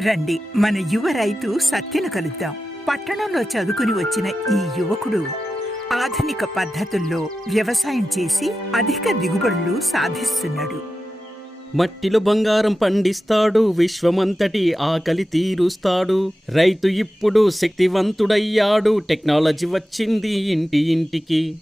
రండి మన యువ రైతు సత్యను కలుద్దాం. పట్టణంలో చదువుకుని వచ్చిన ఈ యువకుడు ఆధునిక పద్ధతుల్లో వ్యవసాయం చేసి అధిక దిగుబడులు సాధిస్తున్నాడు. మట్టిలో బంగారం పండిస్తాడు విశ్వమంతటి ఆకలి తీరుస్తాడు. రైతు ఇప్పుడు శక్తివంతుడయ్యాడు టెక్నాలజీ వచ్చింది ఇంటి ఇంటికి.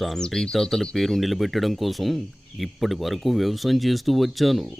తండ్రి తాతల పేరు నిలబెట్టడం కోసం ఇప్పటి వరకు వ్యవసాయం చేస్తూ వచ్చాను.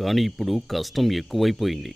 కానీ ఇప్పుడు కష్టం ఎక్కువైపోయింది.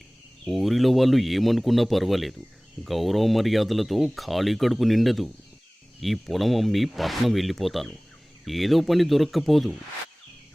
ఊరిలో వాళ్ళు ఏమనుకున్నా పర్వాలేదు. గౌరవ మర్యాదలతో ఖాళీ కడుపు నిండదు. ఈ పొలం అమ్మి పట్నం వెళ్ళిపోతాను. ఏదో పని దొరక్కపోదు.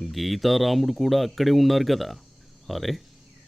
గీతారాముడు కూడా అక్కడే ఉన్నారు కదా. అరే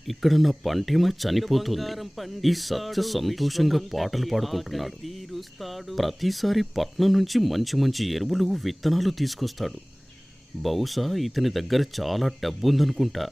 ఇక్కడ నా పంటేమో చనిపోతుంది. ఈ సత్య సంతోషంగా పాటలు పాడుకుంటున్నాడు. ప్రతిసారి పట్నం నుంచి మంచి మంచి ఎరువులు విత్తనాలు తీసుకొస్తాడు. బహుశా ఇతని దగ్గర చాలా డబ్బు ఉందనుకుంటా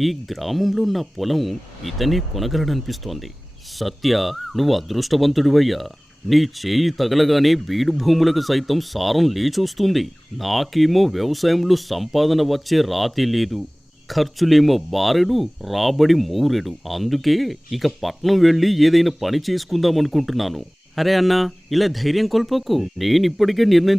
ఈ గ్రామంలో నా పొలం ఇతనే కొనగలడనిపిస్తోంది సత్య నువ్వు అదృష్టవంతుడివయ్యా. నీ చేయి తగలగానే బీడు భూములకు సైతం సారం లేచొస్తుంది. నాకేమో వ్యవసాయంలో సంపాదన వచ్చే రాతి లేదు. ఖర్చులేమో బారెడు రాబడి మూరెడు. అందుకే ఇక పట్నం వెళ్ళి ఏదైనా పని చేసుకుందాం అనుకుంటున్నాను అరే అన్నా ఇలా ధైర్యం కోల్పోకు. నేనిప్పటికే నిర్ణయం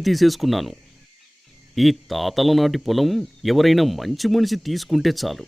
తీసేసుకున్నాను. ఈ తాతల నాటి పొలం ఎవరైనా మంచి మనిషి తీసుకుంటే చాలు.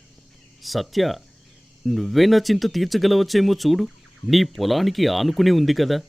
సత్య నువ్వే నా చింత తీర్చగలవచ్చేమో చూడు. నీ పొలానికి ఆనుకునే ఉంది కదా.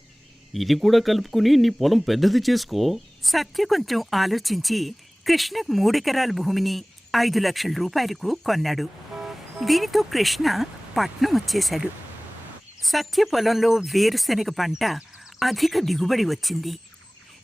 ఇది కూడా కలుపుకుని నీ పొలం పెద్దది చేసుకో. సత్య కొంచెం ఆలోచించి కృష్ణ మూడెకరాల భూమిని ఐదు లక్షల రూపాయలకు కొన్నాడు. దీనితో కృష్ణ పట్నం వచ్చేశాడు. సత్య పొలంలో వేరుశనగ పంట అధిక దిగుబడి వచ్చింది.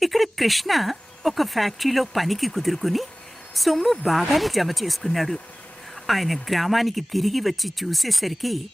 ఇక్కడ కృష్ణ ఒక ఫ్యాక్టరీలో పనికి కుదురుకుని సొమ్ము బాగానే జమ చేసుకున్నాడు. ఆయన గ్రామానికి తిరిగి వచ్చి చూసేసరికి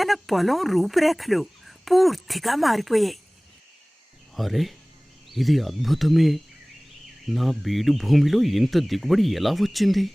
తన పొలం రూపురేఖలు పూర్తిగా మారిపోయాయి. అరే ఇది అద్భుతమే. నా బీడు భూమిలో ఇంత దిగుబడి ఎలా వచ్చింది?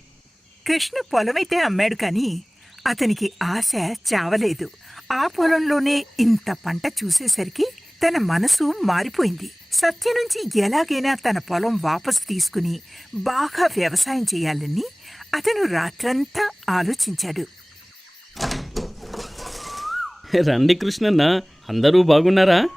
కృష్ణ పొలమైతే అమ్మాడు కానీ అతనికి ఆశ చావలేదు. ఆ పొలంలోనే ఇంత పంట చూసేసరికి తన మనసు మారిపోయింది. సత్య నుంచి ఎలాగైనా తన పొలం వాపసు తీసుకుని బాగా వ్యవసాయం చేయాలని అతను రాత్రంతా ఆలోచించాడు. రండి కృష్ణన్న అందరూ బాగున్నారా?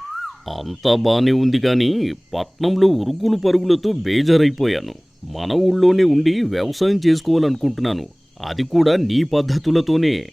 అంతా బానే ఉంది కానీ పట్నంలో ఉరుగులు పరుగులతో బేజారైపోయాను. మన ఊళ్ళోనే ఉండి వ్యవసాయం చేసుకోవాలనుకుంటున్నాను. అది కూడా నీ పద్ధతులతోనే.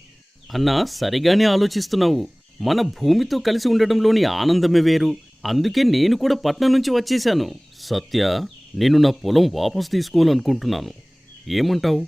అన్నా సరిగానే ఆలోచిస్తున్నావు. మన భూమితో కలిసి ఉండడంలోని ఆనందమే వేరు. అందుకే నేను కూడా పట్నం నుంచి వచ్చేశాను. సత్య నేను నా పొలం వాపసు తీసుకోవాలనుకుంటున్నాను. ఏమంటావు?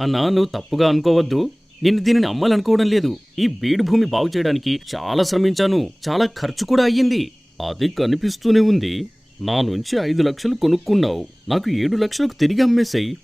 అన్నా నువ్వు తప్పుగా అనుకోవద్దు. నేను దీనిని అమ్మాలనుకోవడం లేదు. ఈ బీడు భూమి బాగు చేయడానికి చాలా శ్రమించాను. చాలా ఖర్చు కూడా అయ్యింది. అది కనిపిస్తూనే ఉంది. నా నుంచి ఐదు లక్షలు కొనుక్కున్నావు. నాకు ఏడు లక్షలకు తిరిగి అమ్మేశాయి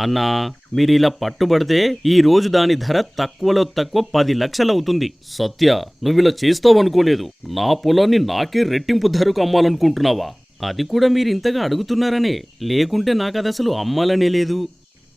అన్నా మీరు ఇలా పట్టుబడితే ఈ రోజు దాని ధర తక్కువలో తక్కువ పది లక్షలవుతుంది. సత్య నువ్వు ఇలా చేస్తావనుకోలేదు. నా పొలాన్ని నాకే రెట్టింపు ధరకు అమ్మాలనుకుంటున్నావా? అది కూడా మీరు ఇంతగా అడుగుతున్నారనే. లేకుంటే నాకు అసలు అమ్మాలనే లేదు.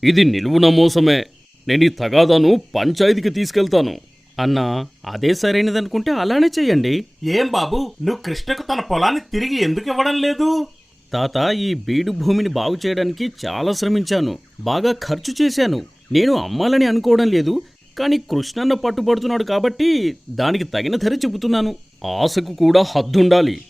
ఇది నిలువున మోసమే. నేను ఈ తగాదాను పంచాయతీకి తీసుకెళ్తాను. అన్నా అదే సరైనదనుకుంటే అలానే చెయ్యండి ఏం బాబు నువ్వు కృష్ణకు తన పొలాన్ని తిరిగి ఎందుకు ఇవ్వడం లేదు? తాత ఈ బీడు భూమిని బాగు చేయడానికి చాలా శ్రమించాను. బాగా ఖర్చు చేశాను. నేను అమ్మాలని అనుకోవడం లేదు కానీ కృష్ణన్న పట్టుబడుతున్నాడు కాబట్టి దానికి తగిన ధర చెబుతున్నాను. ఆశకు కూడా హద్దుండాలి.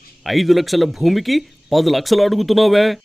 ఐదు లక్షల భూమికి పది లక్షలు అడుగుతున్నావే?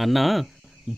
అన్నా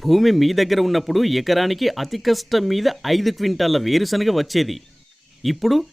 భూమి మీ దగ్గర ఉన్నప్పుడు ఎకరానికి అతి కష్టం మీద ఐదు క్వింటాల వేరుశనగ వచ్చేది. ఇప్పుడు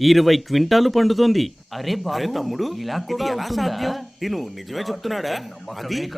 ఇరవై క్వింటాలు పండుతోంది. అరే బాబు అరే తమ్ముడు ఇలా ఇది కూడా ఎలా అవుతుందా? సాధ్యం? నేను నిజమే చెప్తున్నాడా? అది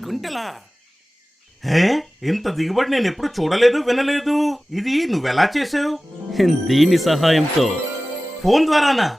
క్వింటలా? హే ఇంత దిగుబడి నేను ఎప్పుడు చూడలేదు వినలేదు. ఇది నువ్వెలా చేసావు? దీని సహాయంతో. ఫోన్ ద్వారానా?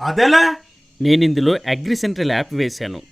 అదెలా? నేను ఇందులో అగ్రి సెంట్రల్ యాప్ వేశాను.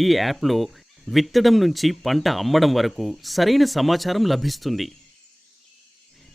ఈ యాప్లో విత్తడం నుంచి పంట అమ్మడం వరకు సరైన సమాచారం లభిస్తుంది.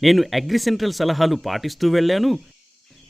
నేను అగ్రి సెంట్రల్ సలహాలు పాటిస్తూ వెళ్ళాను.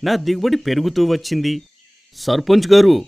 నా దిగుబడి పెరుగుతూ వచ్చింది. సర్పంచ్ గారు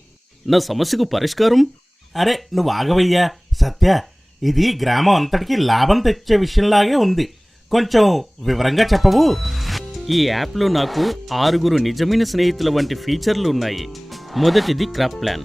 నా సమస్యకు పరిష్కారం? అరే నువ్వు ఆగవయ్యా. సత్య ఇది గ్రామం అంతటికి లాభం తెచ్చే విషయంలాగే ఉంది. కొంచెం వివరంగా చెప్పవు? ఈ యాప్లో నాకు ఆరుగురు నిజమైన స్నేహితుల వంటి ఫీచర్లు ఉన్నాయి. మొదటిది క్రాప్ ప్లాన్.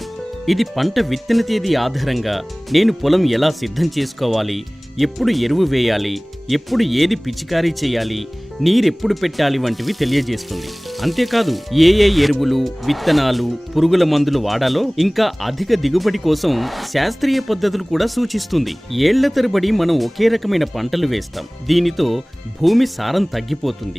ఇది పంట విత్తన తేదీ ఆధారంగా నేను పొలం ఎలా సిద్ధం చేసుకోవాలి ఎప్పుడు ఎరువు వేయాలి ఎప్పుడు ఏది పిచికారీ చేయాలి నీరెప్పుడు పెట్టాలి వంటివి తెలియజేస్తుంది. అంతేకాదు ఏ ఏ ఎరువులు విత్తనాలు పురుగుల మందులు వాడాలో ఇంకా అధిక దిగుబడి కోసం శాస్త్రీయ పద్ధతులు కూడా సూచిస్తుంది. ఏళ్ళ తరబడి మనం ఒకే రకమైన పంటలు వేస్తాం. దీనితో భూమి సారం తగ్గిపోతుంది.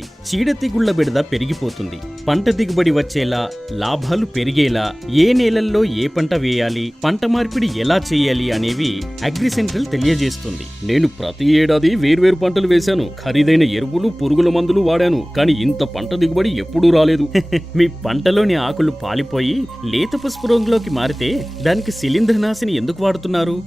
చీడతెగుళ్ళ బిడద పెరిగిపోతుంది. పంట దిగుబడి వచ్చేలా లాభాలు పెరిగేలా ఏ నేలల్లో ఏ పంట వేయాలి పంట మార్పిడి ఎలా చేయాలి అనేవి అగ్రిసెంట్రల్ తెలియజేస్తుంది. నేను ప్రతి ఏడాది వేర్వేరు పంటలు వేశాను. ఖరీదైన ఎరువులు పురుగుల మందులు వాడాను. కానీ ఇంత పంట దిగుబడి ఎప్పుడూ రాలేదు. మీ పంటలోని ఆకులు పాలిపోయి లేత పసుపు రంగులోకి మారితే దానికి శిలీంద్రనాశిని ఎందుకు వాడుతున్నారు?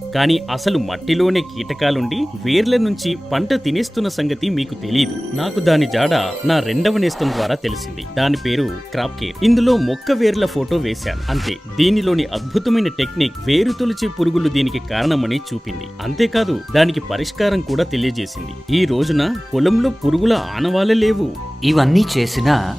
కానీ అసలు మట్టిలోనే కీటకాలుండి వేర్ల నుంచి పంట తినేస్తున్న సంగతి మీకు తెలియదు నాకు దాని జాడ నా రెండవ నేస్తం ద్వారా తెలిసింది. దాని పేరు క్రాప్ కేర్. ఇందులో మొక్క వేర్ల ఫోటో వేశాను. అంతే. దీనిలోని అద్భుతమైన టెక్నిక్ వేరు తొలిచే పురుగులు దీనికి కారణమని చూపింది. అంతేకాదు దానికి పరిష్కారం కూడా తెలియజేసింది. ఈ రోజున పొలంలో పురుగుల ఆనవాలే లేవు. ఇవన్నీ చేసినా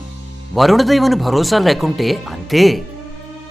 వరుణదేవుని భరోసా లేకుంటే అంతే.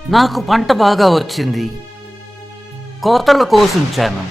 నాకు పంట బాగా వచ్చింది. కోతలు కోసుంచాను.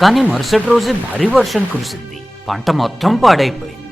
కానీ మరుసటి రోజే భారీ వర్షం కురిసింది. పంట మొత్తం పాడైపోయింది.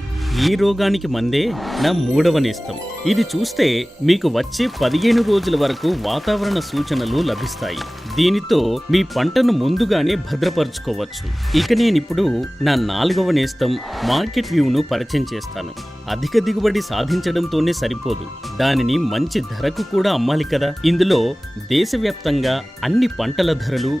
ఈ రోగానికి మందే నా మూడవ నేస్తం. ఇది చూస్తే మీకు వచ్చే పదిహేను రోజుల వరకు వాతావరణ సూచనలు లభిస్తాయి. దీనితో మీ పంటను ముందుగానే భద్రపరుచుకోవచ్చు. ఇక నేనిప్పుడు నా నాలుగవ నేస్తం మార్కెట్ వ్యూను పరిచయం చేస్తాను. అధిక దిగుబడి సాధించడంతోనే సరిపోదు. దానిని మంచి ధరకు కూడా అమ్మాలి కదా. ఇందులో దేశవ్యాప్తంగా అన్ని పంటల ధరలు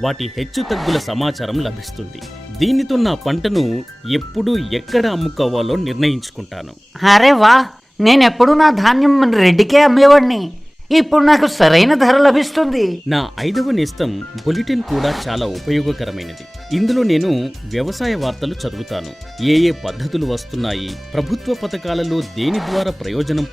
వాటి హెచ్చుతగ్గుల సమాచారం లభిస్తుంది. దీనితో నా పంటను ఎప్పుడు ఎక్కడ అమ్ముకోవాలో నిర్ణయించుకుంటాను. అరే వా నేనెప్పుడు నా ధాన్యం రెడ్డికే అమ్మేవాడిని? ఇప్పుడు నాకు సరైన ధర లభిస్తుంది. నా ఐదవ నేస్తం బులెటిన్ కూడా చాలా ఉపయోగకరమైనది. ఇందులో నేను వ్యవసాయ వార్తలు చదువుతాను. ఏ ఏ పద్ధతులు వస్తున్నాయి ప్రభుత్వ పథకాలలో దేని ద్వారా ప్రయోజనం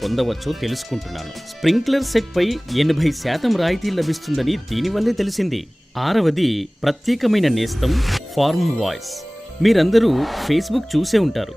పొందవచ్చో తెలుసుకుంటున్నాను. స్ప్రింక్లర్ సెట్ పై ఎనభై శాతం రాయితీ లభిస్తుందని దీనివల్లే తెలిసింది. ఆరవది ప్రత్యేకమైన నేస్తం ఫార్మ్ వాయిస్. మీరందరూ ఫేస్బుక్ చూసే ఉంటారు.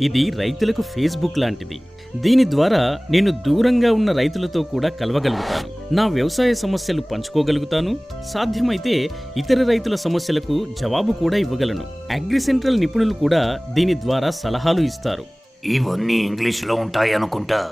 ఇది రైతులకు ఫేస్బుక్ లాంటిది. దీని ద్వారా నేను దూరంగా ఉన్న రైతులతో కూడా కలవగలుగుతాను. నా వ్యవసాయ సమస్యలు పంచుకోగలుగుతాను. సాధ్యమైతే ఇతర రైతుల సమస్యలకు జవాబు కూడా ఇవ్వగలను. అగ్రి సెంట్రల్ నిపుణులు కూడా దీని ద్వారా సలహాలు ఇస్తారు. ఇవన్నీ ఇంగ్లీష్లో ఉంటాయి అనుకుంటా.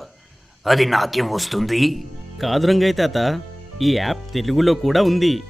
అది నాకేం వస్తుంది? కాదురంగయ్య తాత ఈ యాప్ తెలుగులో కూడా ఉంది.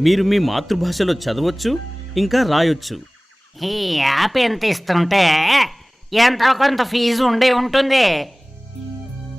మీరు మీ మాతృభాషలో చదవచ్చు ఇంకా రాయొచ్చు. ఈ యాప్ ఎంత ఇస్తుంటే ఎంత కొంత ఫీజు ఉండే ఉంటుంది.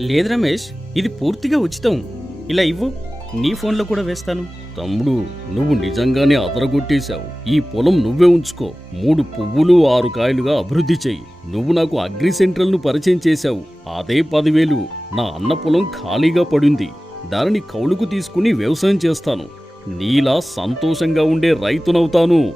లేదు రమేష్ ఇది పూర్తిగా ఉచితం. ఇలా ఇవ్వు నీ ఫోన్లో కూడా వేస్తాను. తమ్ముడు నువ్వు నిజంగానే అదరగొట్టేశావు. ఈ పొలం నువ్వే ఉంచుకో. మూడు పువ్వులు ఆరు కాయలుగా అభివృద్ధి చెయ్యి. నువ్వు నాకు అగ్రి సెంట్రల్ను పరిచయం చేశావు. అదే పదివేలు. నా అన్న పొలం ఖాళీగా పడింది. దానిని కౌలుకు తీసుకుని వ్యవసాయం చేస్తాను. నీలా సంతోషంగా ఉండే రైతునవుతాను.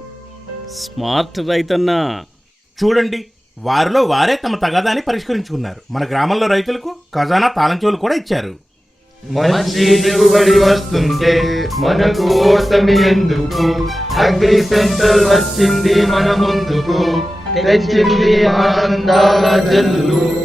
స్మార్ట్ రైతన్నా. చూడండి వారిలో వారే తమ తగాదాన్ని పరిష్కరించుకున్నారు. మన గ్రామంలో రైతులకు ఖజానా తాళంచెవులు కూడా ఇచ్చారు. మంచి దిగుబడి వస్తుంటే మనకు ఓటమి ఎందుకు? అగ్రి సెంటర్ వచ్చింది మన ముందుకు. తెచ్చింది ఆనందాల జల్లు.